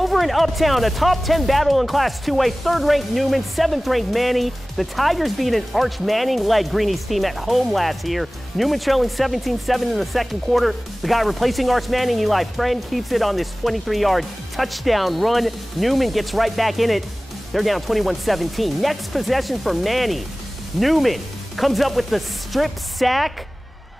Over in Uptown, a top 10 battle in Class 2A, third-ranked Newman, seventh-ranked Many. The Tigers beat an Arch Manning-led Greenies team at home last year. Newman trailing 17-7 in the second quarter. The guy replacing Arch Manning, Eli Friend, keeps it on this 23-yard touchdown run. Newman gets right back in it. They're down 21-17. Next possession for Many. Newman comes up with the strip sack,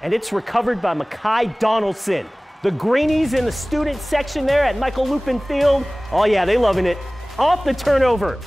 and it's recovered by Makai Donaldson. The Greenies in the student section there at Michael Lupin Field. Oh, yeah, they loving it. Off the turnover.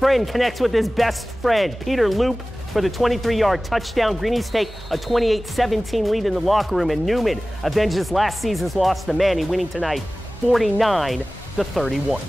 Friend connects with his best friend, Peter Loop, for the 23-yard touchdown. Greenies take a 28-17 lead in the locker room, and Newman avenges last season's loss to Many, winning tonight 49 to 31.